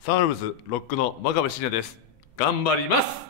サンルームズロックの真壁信也です。頑張ります。